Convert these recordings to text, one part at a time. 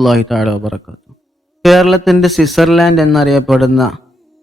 വറഹമത്തല്ലാഹി താഴെ വബർക്കാത്തു കേരളത്തിന്റെ സ്വിറ്റ്സർലാൻഡ് എന്നറിയപ്പെടുന്ന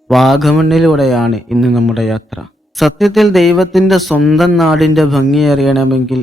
വാഗമണ്ണിലൂടെയാണ് ഇന്ന് നമ്മുടെ യാത്ര. സത്യത്തിൽ ദൈവത്തിന്റെ സ്വന്തം നാടിന്റെ ഭംഗി അറിയണമെങ്കിൽ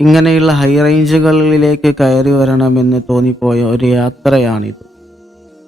ഇങ്ങനെയുള്ള ഹൈ റേഞ്ചുകളിലേക്ക് കയറി വരണമെന്ന് തോന്നിപ്പോയ ഒരു യാത്രയാണിത്.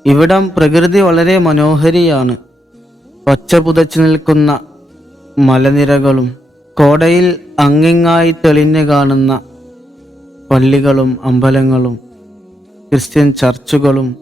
ഇവിടം പ്രകൃതി വളരെ മനോഹരിയാണ്. പച്ച പുതച്ചു നിൽക്കുന്ന മലനിരകളും കോടയിൽ അങ്ങിങ്ങായി തെളിഞ്ഞു കാണുന്ന പള്ളികളും അമ്പലങ്ങളും ക്രിസ്ത്യൻ ചർച്ചുകളും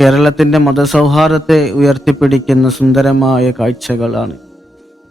കേരളത്തിന്റെ മതസൗഹാർദ്ദത്തെ ഉയർത്തിപ്പിടിക്കുന്ന സുന്ദരമായ കാഴ്ചകളാണ്.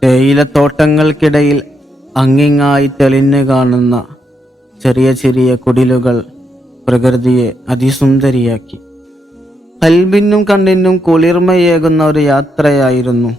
തേയിലത്തോട്ടങ്ങൾക്കിടയിൽ അങ്ങിങ്ങായി തെളിഞ്ഞു കാണുന്ന ചെറിയ ചെറിയ കുടിലുകൾ പ്രകൃതിയെ അതിസുന്ദരിയാക്കി. കൽബിനും കണ്ണിനും കുളിർമയേകുന്ന ഒരു യാത്രയായിരുന്നു.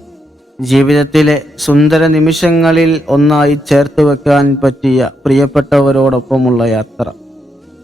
ജീവിതത്തിലെ സുന്ദര നിമിഷങ്ങളിൽ ഒന്നായി ചേർത്ത് വെക്കാൻ പറ്റിയ പ്രിയപ്പെട്ടവരോടൊപ്പമുള്ള യാത്ര.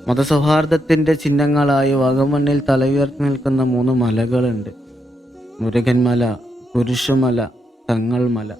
മതസൗഹാർദ്ദത്തിന്റെ ചിഹ്നങ്ങളായി വാഗമണ്ണിൽ തലയുയർത്തി നിൽക്കുന്ന മൂന്ന് മലകളുണ്ട്. മുരുകൻമല കുരിശുമല തങ്ങൾമല.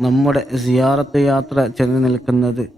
നമ്മുടെ സിയാറത്ത് യാത്ര ചെന്ന് നിൽക്കുന്നത്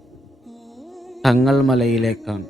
തങ്ങൾമലയിലേക്കാണ്.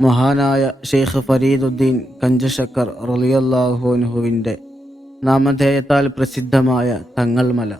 മഹാനായ ഷെയ്ഖ് ഫരീദുദ്ദീൻ കഞ്ചശക്കർ റളിയല്ലാഹുവിന്റെ നാമധേയത്താൽ പ്രസിദ്ധമായ തങ്ങൾമല.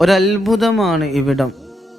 ഒരത്ഭുതമാണ് ഇവിടം.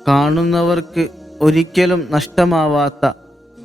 കാണുന്നവർക്ക് ഒരിക്കലും നഷ്ടമാവാത്ത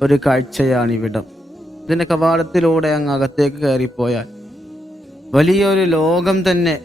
ഒരു കാഴ്ചയാണ് ഇവിടം ഇതിന്റെ കവാടത്തിലൂടെ അങ്ങ് അകത്തേക്ക് കയറിപ്പോയാൽ വലിയൊരു ലോകം തന്നെ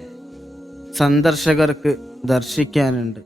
സന്ദർശകർക്ക് ദർശിക്കാനുണ്ട്.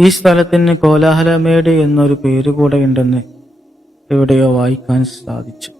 ഈ സ്ഥലത്തിന് കോലാഹലമേട് എന്നൊരു പേര് കൂടെ ഉണ്ടെന്ന് എവിടെയോ വായിക്കാൻ സാധിച്ചു.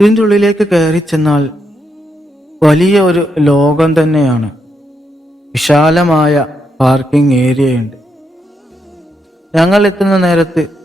ഇതിന്റെ ഉള്ളിലേക്ക് കയറി ചെന്നാൽ വലിയ ഒരു ലോകം തന്നെയാണ്. വിശാലമായ പാർക്കിംഗ് ഏരിയയുണ്ട്. ഞങ്ങൾ എത്തുന്ന നേരത്ത്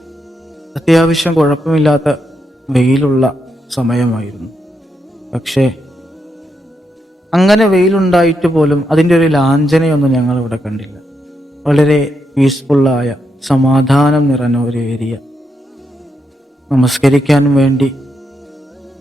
അത്യാവശ്യം കുഴപ്പമില്ലാത്ത വെയിലുള്ള സമയമായിരുന്നു. പക്ഷേ അങ്ങനെ വെയിലുണ്ടായിട്ട് പോലും അതിന്റെ ഒരു ലാഞ്ചനയൊന്നും ഞങ്ങൾ ഇവിടെ കണ്ടില്ല. വളരെ പീസ്ഫുള്ളായ സമാധാനം നിറഞ്ഞ ഒരു ഏരിയ. നമസ്കരിക്കാൻ വേണ്ടി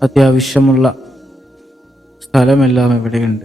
അത്യാവശ്യമുള്ള സ്ഥലമെല്ലാം ഇവിടെയുണ്ട്.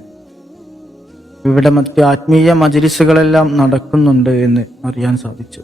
ഇവിടെ മറ്റ് ആത്മീയ മജലിസുകളെല്ലാം നടക്കുന്നുണ്ട് എന്ന് അറിയാൻ സാധിച്ചു.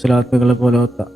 സ്ലാത്തുകൾ പോലത്തെ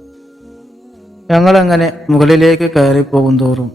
ഞങ്ങളങ്ങനെ മുകളിലേക്ക് കയറിപ്പോകും പോകും തോറും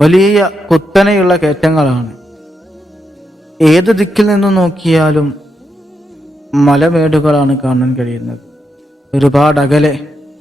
വലിയ കുത്തനെയുള്ള കയറ്റങ്ങളാണ്. ഏത് ദിക്കിൽ നിന്നും നോക്കിയാലും മലമേടുകളാണ് കാണാൻ കഴിയുന്നത്. ഒരുപാട് അകലെ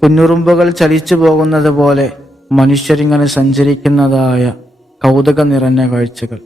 കുഞ്ഞുറുമ്പുകൾ ചലിച്ചു പോകുന്നത് പോലെ മനുഷ്യരിങ്ങനെ സഞ്ചരിക്കുന്നതായ കൗതുക നിറഞ്ഞ കാഴ്ചകൾ.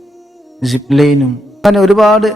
ജിപ്ലൈനും അങ്ങനെ ഒരുപാട്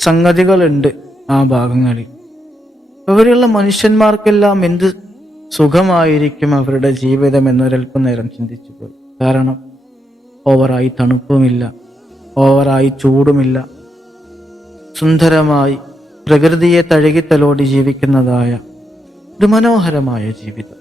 സംഗതികളുണ്ട് ആ ഭാഗങ്ങളിൽ. ഇവിടെയുള്ള മനുഷ്യന്മാർക്കെല്ലാം എന്ത് സുഖമായിരിക്കും അവരുടെ ജീവിതം എന്നൊരൽപ്പം നേരം ചിന്തിച്ചു പോയി കാരണം ഓവറായി തണുപ്പുമില്ല ഓവറായി ചൂടുമില്ല. സുന്ദരമായി പ്രകൃതിയെ തഴുകിത്തലോടി ജീവിക്കുന്നതായ ഒരു മനോഹരമായ ജീവിതം.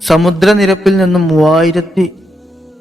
സമുദ്രനിരപ്പിൽ നിന്നും മൂവായിരത്തി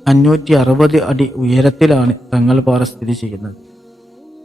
അഞ്ഞൂറ്റി അറുപത് അടി ഉയരത്തിലാണ് തങ്ങൾ തങ്ങൾപാറ സ്ഥിതി ചെയ്യുന്നത്.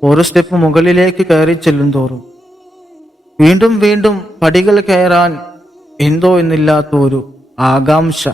ഓരോ സ്റ്റെപ്പ് മുകളിലേക്ക് കയറി ചെല്ലും തോറും വീണ്ടും വീണ്ടും പടികൾ കയറാൻ എന്തോ എന്നില്ലാത്ത ഒരു ആകാംക്ഷ.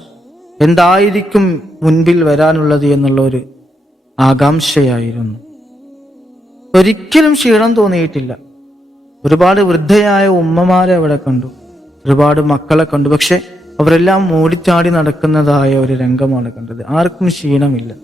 എന്തായിരിക്കും മുൻപിൽ വരാനുള്ളത് എന്നുള്ള ഒരു ആകാംക്ഷയായിരുന്നു. ഒരിക്കലും ക്ഷീണം തോന്നിയിട്ടില്ല. ഒരുപാട് വൃദ്ധയായ ഉമ്മമാരെ അവിടെ കണ്ടു. ഒരുപാട് മക്കളെ കണ്ടു. പക്ഷെ അവരെല്ലാം ഓടിച്ചാടി നടക്കുന്നതായ ഒരു രംഗമാണ് കണ്ടത്. ആർക്കും ക്ഷീണമില്ല.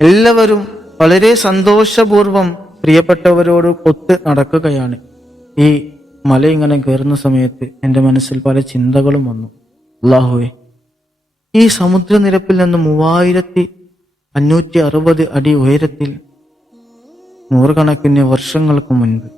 എല്ലാവരും വളരെ സന്തോഷപൂർവം പ്രിയപ്പെട്ടവരോട് ഒത്ത് നടക്കുകയാണ് ഈ മല ഇങ്ങനെ കയറുന്ന സമയത്ത് എന്റെ മനസ്സിൽ പല ചിന്തകളും വന്നു. അള്ളാഹുവേ ഈ സമുദ്രനിരപ്പിൽ നിന്ന് മൂവായിരത്തി അഞ്ഞൂറ്റി അറുപത് അടി ഉയരത്തിൽ നൂറുകണക്കിന് വർഷങ്ങൾക്ക് മുൻപ്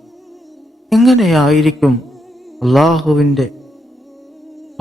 എങ്ങനെയായിരിക്കും അള്ളാഹുവിന്റെ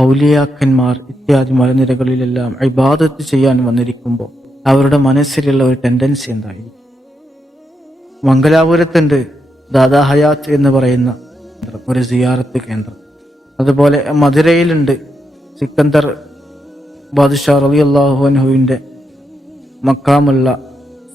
ഔലിയാക്കന്മാർ ഇത്യാദി മലനിരകളിലെല്ലാം ഇബാദത്ത് ചെയ്യാൻ വന്നിരിക്കുമ്പോൾ അവരുടെ മനസ്സിലുള്ള ഒരു ടെൻഡൻസി എന്തായിരിക്കും? മംഗലാപുരത്തുണ്ട് ദാദാ ഹയാത്ത് എന്ന് പറയുന്ന കേന്ദ്രം, ഒരു സിയാറത്ത് കേന്ദ്രം. അതുപോലെ മധുരയിലുണ്ട് സിക്കന്ദർ ബാദുഷാ റലി അള്ളാഹുവിന്റെ മക്കാമുള്ള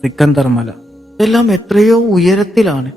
സിക്കന്ദർ മല. ഇതെല്ലാം എത്രയോ ഉയരത്തിലാണ്.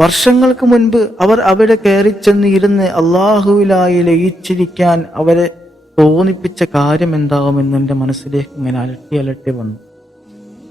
വർഷങ്ങൾക്ക് മുൻപ് അവർ അവിടെ കയറി ചെന്ന് ഇരുന്ന് അള്ളാഹുവിലായി ലയിച്ചിരിക്കാൻ അവരെ തോന്നിപ്പിച്ച കാര്യം എന്താകുമെന്ന് എന്റെ മനസ്സിലേക്ക് ഇങ്ങനെ അലട്ടി അലട്ടി വന്നു.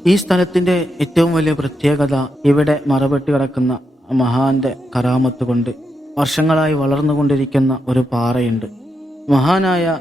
ഈ സ്ഥലത്തിന്റെ ഏറ്റവും വലിയ പ്രത്യേകത ഇവിടെ മറപെട്ട് കിടക്കുന്ന മഹാന്റെ കരാമത്ത് കൊണ്ട് വർഷങ്ങളായി വളർന്നുകൊണ്ടിരിക്കുന്ന ഒരു പാറയുണ്ട്. മഹാനായ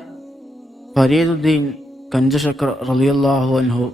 ഫരീദുദ്ദീൻ കഞ്ചശക്കർ റലിയല്ലാഹു അൻഹു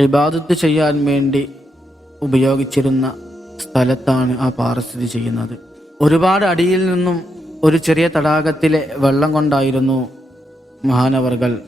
ഇബാദത്ത് ചെയ്യാൻ വേണ്ടി ഉപയോഗിച്ചിരുന്ന സ്ഥലത്താണ് ആ പാറ സ്ഥിതി ചെയ്യുന്നത്. ഒരുപാട് അടിയിൽ നിന്നും ഒരു ചെറിയ തടാകത്തിലെ വെള്ളം കൊണ്ടായിരുന്നു മഹാനവർകൾ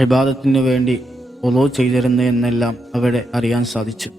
ഇബാദത്തിന് വേണ്ടി ഒലോ ചെയ്തിരുന്നു എന്നെല്ലാം അവിടെ അറിയാൻ സാധിച്ചു.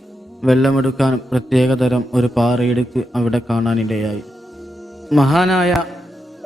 വെള്ളമെടുക്കാൻ പ്രത്യേകതരം ഒരു പാറയിടുക്ക് അവിടെ കാണാനിടയായി. മഹാനായ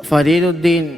ഫരീദുദ്ദീൻ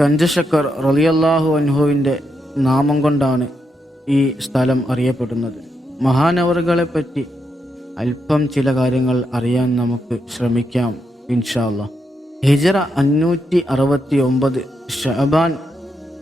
കഞ്ചശക്കർ റളിയല്ലാഹു അൻഹുവിന്റെ നാമം കൊണ്ടാണ് ഈ സ്ഥലം അറിയപ്പെടുന്നത്. മഹാനവറുകളെ പറ്റി അല്പം ചില കാര്യങ്ങൾ അറിയാൻ നമുക്ക് ശ്രമിക്കാം ഇൻഷാല്ല ഹിജറ അഞ്ഞൂറ്റി അറുപത്തി ഒമ്പത് ഷഹബാൻ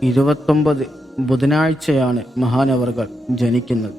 ഇരുപത്തൊമ്പത് ബുധനാഴ്ചയാണ് മഹാനവറുകൾ ജനിക്കുന്നത്.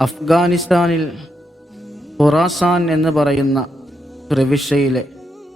അഫ്ഗാനിസ്ഥാനിൽ ഖുറാസാൻ എന്ന് പറയുന്ന പ്രവിശ്യയിലെ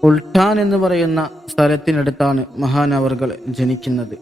ഉൾട്ടാൻ എന്ന് പറയുന്ന സ്ഥലത്തിനടുത്താണ് മഹാനവറുകൾ ജനിക്കുന്നത്.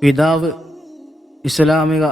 പിതാവ് ഇസ്ലാമിക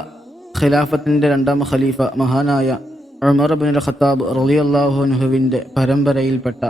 ഖിലാഫത്തിന്റെ രണ്ടാം ഖലീഫ മഹാനായ ഉമർ ബിൻ ഖത്താബ് റളിയല്ലാഹുൻഹുവിന്റെ പരമ്പരയിൽപ്പെട്ട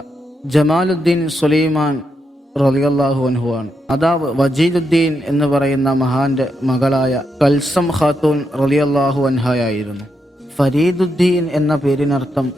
ജമാലുദ്ദീൻ സുലൈമാൻ റളിയല്ലാഹു ആണ് അതാവ് വജീദുദ്ദീൻ എന്ന് പറയുന്ന മഹാന്റെ മകളായ കൽസം ഖാത്തൂൻ റളിയല്ലാഹു അൻഹയായിരുന്നു. ഫരീദുദ്ദീൻ എന്ന പേരിനർത്ഥം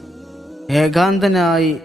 ഏകാന്തനായി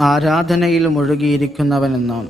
ആരാധനയിൽ മുഴുകിയിരിക്കുന്നവൻ എന്നാണ്.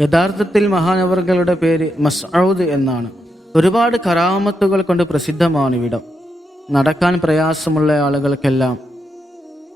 യഥാർത്ഥത്തിൽ മഹാനവറുകളുടെ പേര് മസ്ഊദ് എന്നാണ്. ഒരുപാട് കറാമത്തുകൾ കൊണ്ട് പ്രസിദ്ധമാണ് ഇവിടം നടക്കാൻ പ്രയാസമുള്ള ആളുകൾക്കെല്ലാം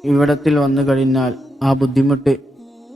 ഇവിടത്തിൽ വന്നു കഴിഞ്ഞാൽ ആ ബുദ്ധിമുട്ട്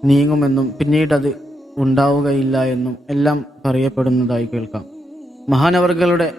നീങ്ങുമെന്നും പിന്നീടത് ഉണ്ടാവുകയില്ല എന്നും എല്ലാം പറയപ്പെടുന്നതായി കേൾക്കാം. മഹാനവറുകളുടെ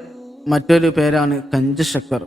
മറ്റൊരു പേരാണ് കഞ്ചശക്കർ.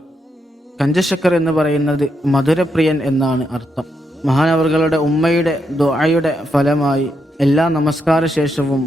കഞ്ചശക്കർ എന്ന് പറയുന്നത് മധുരപ്രിയൻ എന്നാണ് അർത്ഥം. മഹാനവറുകളുടെ ഉമ്മയുടെ ദുആയുടെ ഫലമായി എല്ലാ നമസ്കാര ശേഷവും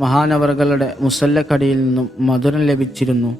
മഹാനവറുകളുടെ മുസല്ലക്കടിയിൽ നിന്നും മധുരം ലഭിച്ചിരുന്നു.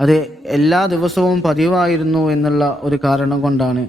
അത് എല്ലാ ദിവസവും പതിവായിരുന്നു എന്നുള്ള ഒരു കാരണം കൊണ്ടാണ്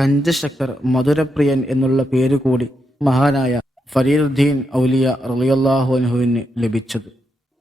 കഞ്ചശക്കർ മധുരപ്രിയൻ എന്നുള്ള പേര് കൂടി മഹാനായ ഫരീദുദ്ദീൻ ഔലിയ അൻഹുവിന് ലഭിച്ചത്.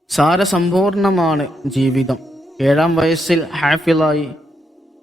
സാരസമ്പൂർണമാണ് ജീവിതം. ഏഴാം വയസ്സിൽ ഹാഫിളായി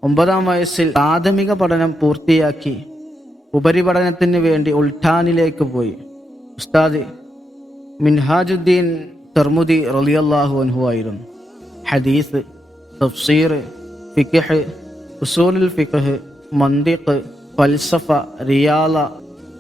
ഒമ്പതാം വയസ്സിൽ പ്രാഥമിക പഠനം പൂർത്തിയാക്കി ഉപരിപഠനത്തിന് വേണ്ടി ഉൾട്ടാനിലേക്ക് പോയി. ഉസ്താദ് മിൻഹാജുദ്ദീൻ തർമുദി റലിയല്ലാഹു അൻഹു ആയിരുന്നു. ഹദീസ് തഫ്സീർ ഫിഖ് ഉസൂലുൽ ഫിഖ് മന്തിഖ് ഫൽസഫ റിയാല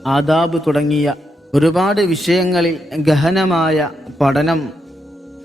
ആദാബ് തുടങ്ങിയ ഒരുപാട് വിഷയങ്ങളിൽ ഗഹനമായ പഠനം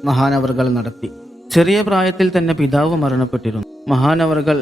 മഹാനവറുകൾ നടത്തി. ചെറിയ പ്രായത്തിൽ തന്നെ പിതാവ് മരണപ്പെട്ടിരുന്നു. മഹാനവറുകൾ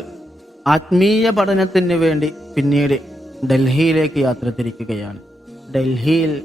ആത്മീയ പഠനത്തിന് വേണ്ടി പിന്നീട് ഡൽഹിയിലേക്ക് യാത്ര തിരിക്കുകയാണ്. ഡൽഹിയിൽ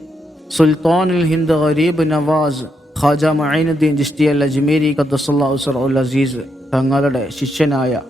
സുൽത്താനുൽ ഹിന്ദ് ഗരീബ് നവാസ് ഖാജ മൈനുദ്ദീൻ ജിഷ്ടി അൽ അജ്മീരി ഖദ്ദസുൽ അസീസ് തങ്ങളുടെ ശിഷ്യനായ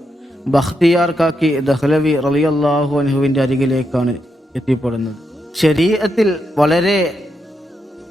ബഖ്തിയാർ കാക്കി ദഹ്ലവി റളിയല്ലാഹു അനുഹുവിന്റെ അരികിലേക്കാണ് എത്തിപ്പെടുന്നത്. ശരീരത്തിൽ വളരെ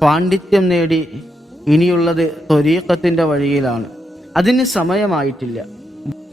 പാണ്ഡിത്യം നേടി ഇനിയുള്ളത് ത്വരീക്കത്തിന്റെ വഴിയിലാണ്. അതിന് സമയമായിട്ടില്ല.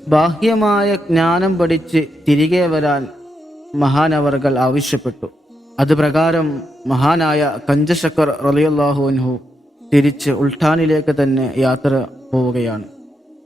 ബാഹ്യമായ ജ്ഞാനം പഠിച്ച് തിരികെ വരാൻ മഹാനവറുകൾ ആവശ്യപ്പെട്ടു. അതുപ്രകാരം മഹാനായ കഞ്ചശക്കർ റളിയല്ലാഹു അൻഹു തിരിച്ച് ഉൾട്ടാനിലേക്ക് തന്നെ യാത്ര പോവുകയാണ്.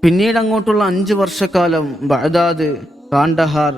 പിന്നീട് അങ്ങോട്ടുള്ള അഞ്ച് വർഷക്കാലം ബഗ്ദാദ് കാണ്ടഹാർ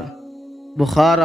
ബുഖാറ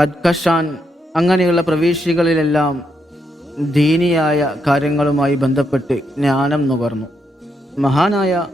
കദ്കഷാൻ അങ്ങനെയുള്ള പ്രവേശികളിലെല്ലാം ദീനിയായ കാര്യങ്ങളുമായി ബന്ധപ്പെട്ട് ജ്ഞാനം നുകർന്നു. മഹാനായ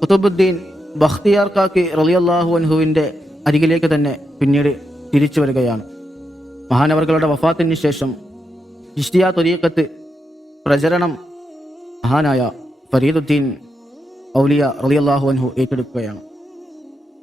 കുത്തുബുദ്ദീൻ ബഖ്തിയാർ കാക്കി റളിയല്ലാഹു അൻഹുവിന്റെ അരികിലേക്ക് തന്നെ പിന്നീട് തിരിച്ചു വരികയാണ്. മഹാനവർകളുടെ വഫാത്തിന് ശേഷം ഇഷ്തിയ തൊരീക്കത്ത് പ്രചരണം മഹാനായ ഫരീദുദ്ദീൻ ഔലിയ റളിയല്ലാഹു അൻഹു ഏറ്റെടുക്കുകയാണ്.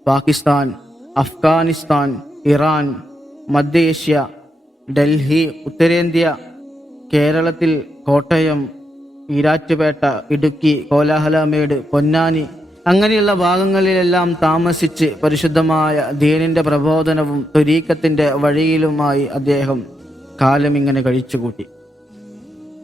പാകിസ്ഥാൻ അഫ്ഗാനിസ്ഥാൻ ഇറാൻ മധ്യേഷ്യ ഡൽഹി ഉത്തരേന്ത്യ കേരളത്തിൽ കോട്ടയം ഈരാറ്റുപേട്ട ഇടുക്കി കോലാഹലമേട് പൊന്നാനി അങ്ങനെയുള്ള ഭാഗങ്ങളിലെല്ലാം താമസിച്ച് പരിശുദ്ധമായ ധീനിന്റെ പ്രബോധനവും തുരീക്കത്തിന്റെ വഴിയിലുമായി അദ്ദേഹം കാലം ഇങ്ങനെ കഴിച്ചുകൂട്ടി.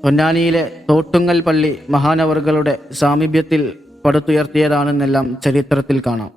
പൊന്നാനിയിലെ തോട്ടുങ്ങൽ പള്ളി മഹാനവറുകളുടെ സാമീപ്യത്തിൽ പടുത്തുയർത്തിയതാണെന്നെല്ലാം ചരിത്രത്തിൽ കാണാം.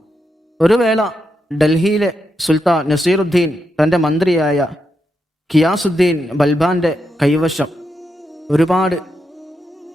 ഒരു വേള ഡൽഹിയിലെ സുൽത്താൻ നസീറുദ്ദീൻ തന്റെ മന്ത്രിയായ കിയാസുദ്ദീൻ ബൽബാന്റെ കൈവശം ഒരുപാട്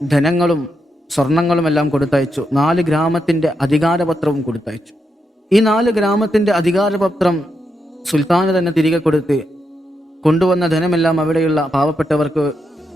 ധനങ്ങളും സ്വർണങ്ങളുമെല്ലാം കൊടുത്തയച്ചു. നാല് ഗ്രാമത്തിന്റെ അധികാരപത്രവും കൊടുത്തയച്ചു. ഈ നാല് ഗ്രാമത്തിന്റെ അധികാരപത്രം സുൽത്താന് തന്നെ തിരികെ കൊടുത്ത് കൊണ്ടുവന്ന ധനമെല്ലാം അവിടെയുള്ള പാവപ്പെട്ടവർക്ക്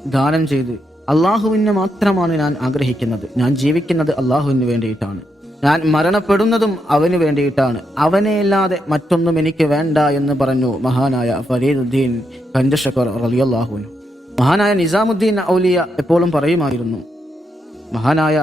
ദാനം ചെയ്ത് അള്ളാഹുവിനെ മാത്രമാണ് ഞാൻ ആഗ്രഹിക്കുന്നത്. ഞാൻ ജീവിക്കുന്നത് അള്ളാഹുവിന് വേണ്ടിയിട്ടാണ്. ഞാൻ മരണപ്പെടുന്നതും അവന് വേണ്ടിയിട്ടാണ്. അവനെയല്ലാതെ മറ്റൊന്നും എനിക്ക് വേണ്ട എന്ന് പറഞ്ഞു മഹാനായ ഫരീദുദ്ദീൻ കഞ്ചഷക്കർ റലിയല്ലാഹുവിനു മഹാനായ നിസാമുദ്ദീൻ ഔലിയ എപ്പോഴും പറയുമായിരുന്നു മഹാനായ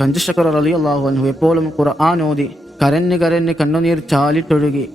പഞ്ചശക്കർ അലി അള്ളാഹു അൻഹു എപ്പോഴും ഖുർആൻ ഓതി കരഞ്ഞ് കരഞ്ഞ് കണ്ണുനീർ ചാലിട്ടൊഴുകി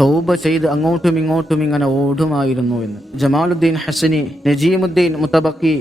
തൗബ ചെയ്ത് അങ്ങോട്ടും ഇങ്ങോട്ടും ഇങ്ങനെ ഓടുമായിരുന്നു എന്ന്. ജമാലുദ്ദീൻ ഹസനി നജീമുദ്ദീൻ മുത്തബക്കി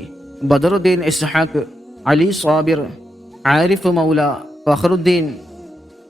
ബദറുദ്ദീൻ ഇസ്ഹാഖ് അലി സ്വാബിർ ആരിഫ് മൗല ഫഹറുദ്ദീൻ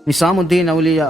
നിസാമുദ്ദീൻ ഔലിയ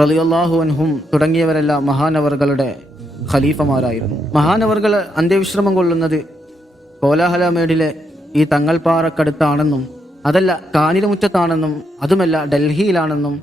റളിയല്ലാഹു അൻഹും തുടങ്ങിയവരെല്ലാം മഹാനവറുകളുടെ ഖലീഫമാരായിരുന്നു. മഹാനവറുകൾ അന്ത്യവിശ്രമം കൊള്ളുന്നത് കോലാഹലമേടിലെ ഈ തങ്ങൾപ്പാറക്കടുത്താണെന്നും അതല്ല കാനിലുമുറ്റത്താണെന്നും അതുമല്ല ഡൽഹിയിലാണെന്നും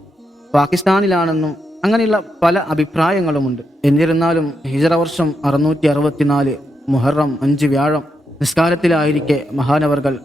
പാകിസ്ഥാനിലാണെന്നും അങ്ങനെയുള്ള പല അഭിപ്രായങ്ങളുമുണ്ട്. എന്നിരുന്നാലും ഹിജറ വർഷം അറുന്നൂറ്റി അറുപത്തിനാല് മുഹറം അഞ്ച് വ്യാഴം നിസ്കാരത്തിലായിരിക്കെ മഹാനവർകൾ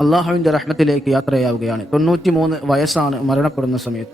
അള്ളാഹുവിന്റെ റഹ്മത്തിലേക്ക് യാത്രയാവുകയാണ്. തൊണ്ണൂറ്റി മൂന്ന് വയസ്സാണ് മരണപ്പെടുന്ന സമയത്ത്.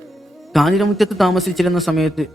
കാനിരമുറ്റത്ത് താമസിച്ചിരുന്ന സമയത്ത്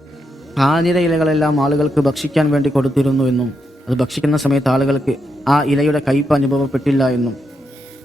കാനിര ഇലകളെല്ലാം ആളുകൾക്ക് ഭക്ഷിക്കാൻ വേണ്ടി കൊടുത്തിരുന്നു എന്നും അത് ഭക്ഷിക്കുന്ന സമയത്ത് ആളുകൾക്ക് ആ ഇലയുടെ കയ്പ് അനുഭവപ്പെട്ടില്ല എന്നും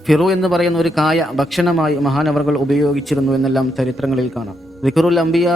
ഫിറു എന്ന് പറയുന്ന ഒരു കായ ഭക്ഷണമായി മഹാനവറുകൾ ഉപയോഗിച്ചിരുന്നു എന്നെല്ലാം ചരിത്രങ്ങളിൽ കാണാം. ദിക്റുൽ അംബിയ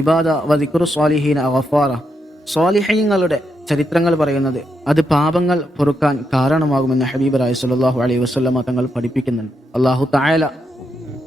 ഇബാദ വ ദിക്റു സ്വാലിഹീൻ വഫാറ സ്വാലിഹീങ്ങളുടെ ചരിത്രങ്ങൾ പറയുന്നത് അത് പാപങ്ങൾ പൊറുക്കാൻ കാരണമാകുമെന്ന് ഹബീബ് റായ് സുല്ലാഹു അലൈഹി വസ്ലമ തങ്ങൾ പഠിപ്പിക്കുന്നുണ്ട്. അള്ളാഹു തായാല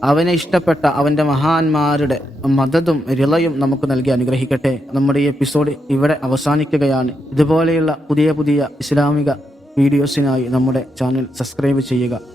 അവനെ ഇഷ്ടപ്പെട്ട അവന്റെ മഹാന്മാരുടെ മതതും റിളയും നമുക്ക് നൽകി അനുഗ്രഹിക്കട്ടെ. നമ്മുടെ ഈ എപ്പിസോഡ് ഇവിടെ അവസാനിക്കുകയാണ്. ഇതുപോലെയുള്ള പുതിയ പുതിയ ഇസ്ലാമിക വീഡിയോസിനായി നമ്മുടെ ചാനൽ സബ്സ്ക്രൈബ് ചെയ്യുക.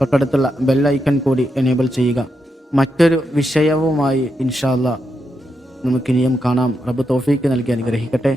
തൊട്ടടുത്തുള്ള ബെൽ ഐക്കൺ കൂടി എനേബിൾ ചെയ്യുക. മറ്റൊരു വിഷയവുമായി ഇൻഷാല്ല നമുക്കിനിയും കാണാം. റബ്ബ് തോഫീക്ക് നൽകി അനുഗ്രഹിക്കട്ടെ.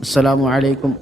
അസ്സലാമു അലൈക്കും.